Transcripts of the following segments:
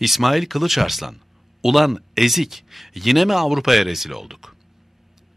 İsmail Kılıçarslan, ulan ezik, yine mi Avrupa'ya rezil olduk?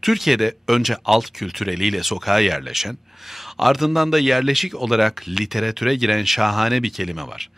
Türkiye'de önce alt kültüreliyle sokağa yerleşen, ardından da yerleşik olarak literatüre giren şahane bir kelime var.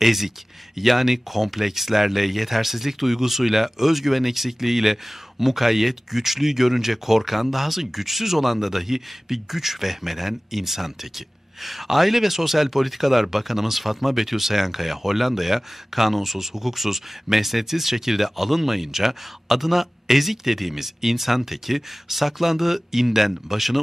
Ezik, yani komplekslerle, yetersizlik duygusuyla, özgüven eksikliğiyle, mukayyet, güçlüyü görünce korkan, dahası güçsüz olan da dahi bir güç vehmeden insan teki.'' Aile ve Sosyal Politikalar Bakanımız Fatma Betül Sayankaya Hollanda'ya kanunsuz, hukuksuz, mesnetsiz şekilde alınmayınca adına ezik dediğimiz insan teki saklandığı inden başını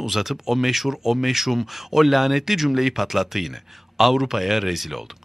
uzatıp o meşhur, o meşhum, o lanetli cümleyi patlattı yine. Avrupa'ya rezil olduk.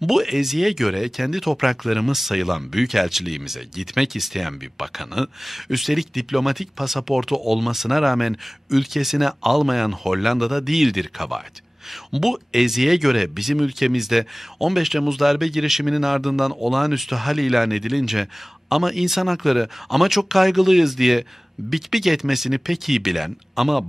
Bu eziye göre kendi topraklarımız sayılan büyükelçiliğimize gitmek isteyen bir bakanı, üstelik diplomatik pasaportu olmasına rağmen ülkesine almayan Hollanda'da değildir kabahat. Bu eziye göre bizim ülkemizde 15 Temmuz darbe girişiminin ardından olağanüstü hal ilan edilince ama insan hakları ama çok kaygılıyız diye bik bik etmesini pek iyi bilen ama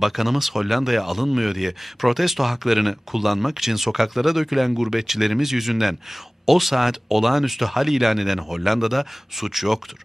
bakanımız Hollanda'ya alınmıyor diye protesto haklarını kullanmak için sokaklara dökülen gurbetçilerimiz yüzünden o saat olağanüstü hal ilan eden Hollanda'da suç yoktur.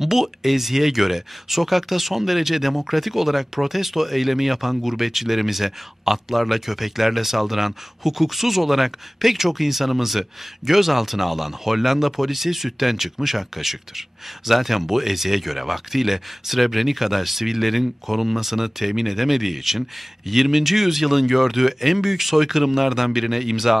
Bu eziye göre sokakta son derece demokratik olarak protesto eylemi yapan gurbetçilerimize atlarla köpeklerle saldıran hukuksuz olarak pek çok insanımızı gözaltına alan Hollanda polisi sütten çıkmış ak kaşıktır. Zaten bu eziye göre vaktiyle Srebrenica'da sivillerin korunmasını temin edemediği için 20. yüzyılın gördüğü en büyük soykırımlardan birine imza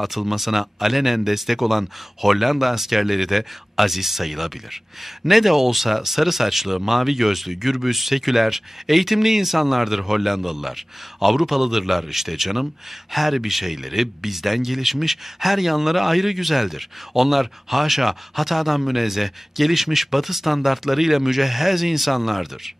atılmasına alenen destek olan Hollanda askerleri de aziz sayılabilir. Ne de olsa sarı saçlı, mavi gözlü, gürbüz, seküler, eğitimli insanlardır Hollandalılar. Avrupalıdırlar işte canım. Her bir şeyleri bizden gelişmiş, her yanları ayrı güzeldir. Onlar haşa hatadan münezzeh, gelişmiş batı standartlarıyla mücehhez insanlardır.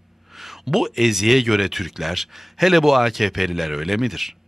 Bu eziye göre Türkler, hele bu AKP'liler öyle midir?''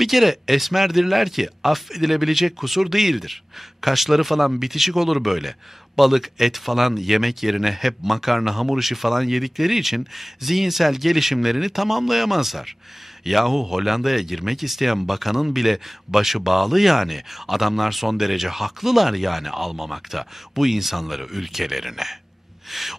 Bir kere esmerdirler ki affedilebilecek kusur değildir. Kaşları falan bitişik olur böyle. Balık, et falan yemek yerine hep makarna, hamur işi falan yedikleri için zihinsel gelişimlerini tamamlayamazlar. Yahu Hollanda'ya girmek isteyen bakanın bile başı bağlı yani. Adamlar son derece haklılar yani almamakta bu insanları ülkelerine.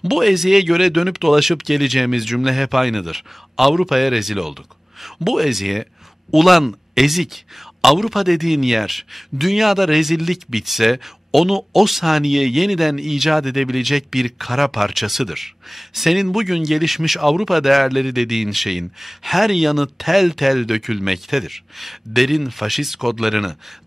Bu eziye göre dönüp dolaşıp geleceğimiz cümle hep aynıdır. Avrupa'ya rezil olduk. Bu eziye ulan ezik, Avrupa dediğin yer, dünyada rezillik bitse onu o saniye yeniden icat edebilecek bir kara parçasıdır. Senin bugün gelişmiş Avrupa değerleri dediğin şeyin her yanı tel tel dökülmektedir. Derin faşist kodlarını,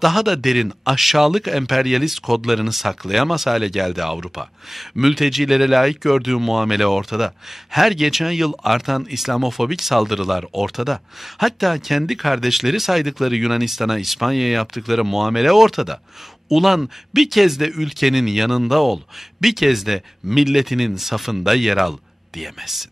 daha da derin aşağılık emperyalist kodlarını saklayamaz hale geldi Avrupa. Mültecilere layık gördüğü muamele ortada. Her geçen yıl artan İslamofobik saldırılar ortada. Hatta kendi kardeşleri saydıkları Yunanistan'a, İspanya'ya yaptıkları muamele ortada. Ulan bir kez de ülkenin yanında ol, bir kez de milletinin safında yer al diyemezsin.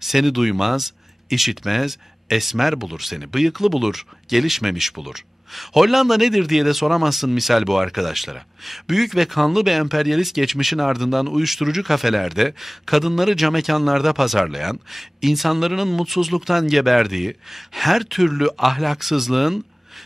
Seni duymaz, işitmez, esmer bulur seni, bıyıklı bulur, gelişmemiş bulur. Hollanda nedir diye de soramazsın misal bu arkadaşlara. Büyük ve kanlı bir emperyalist geçmişin ardından uyuşturucu kafelerde, kadınları camekanlarda pazarlayan, insanların mutsuzluktan geberdiği, her türlü ahlaksızlığın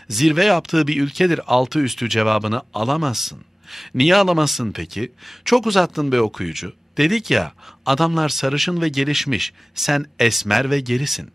zirve yaptığı bir ülkedir altı üstü cevabını alamazsın. Niye alamazsın peki? Çok uzattın be okuyucu. Dedik ya adamlar sarışın ve gelişmiş, sen esmer ve gerisin.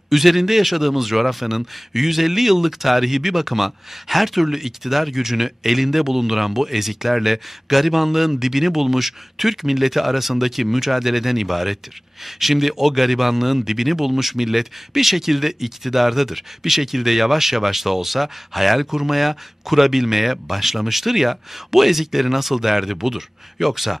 Üzerinde yaşadığımız coğrafyanın 150 yıllık tarihi bir bakıma her türlü iktidar gücünü elinde bulunduran bu eziklerle garibanlığın dibini bulmuş Türk milleti arasındaki mücadeleden ibarettir. Şimdi o garibanlığın dibini bulmuş millet bir şekilde iktidardadır. Bir şekilde yavaş yavaş da olsa hayal kurmaya, kurabilmeye başlamıştır ya, bu eziklerin asıl derdi budur. Yoksa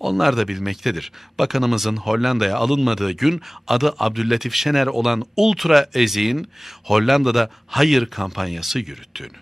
onlar da bilmektedir. Bakanımızın Hollanda'ya alınmadığı gün adı Abdüllatif Şener olan ultra eziğin Hollanda'da hayır kampanyası yürüttüğünü.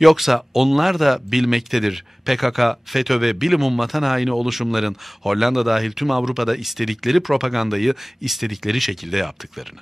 Yoksa onlar da bilmektedir PKK, FETÖ ve bilimum vatan haini oluşumların Hollanda dahil tüm Avrupa'da istedikleri propagandayı istedikleri şekilde yaptıklarını.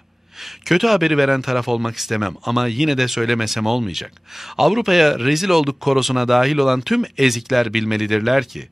Kötü haberi veren taraf olmak istemem ama yine de söylemesem olmayacak. Avrupa'ya rezil olduk korosuna dahil olan tüm ezikler bilmelidirler ki,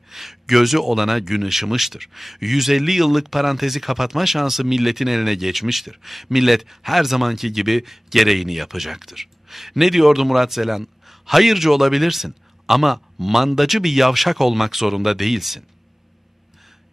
gözü olana gün ışımıştır. 150 yıllık parantezi kapatma şansı milletin eline geçmiştir. Millet her zamanki gibi gereğini yapacaktır. Ne diyordu Murat Zelan? Hayırcı olabilirsin Ama mandacı bir yavşak olmak zorunda değilsin.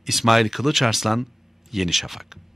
İsmail Kılıçarslan, Yeni Şafak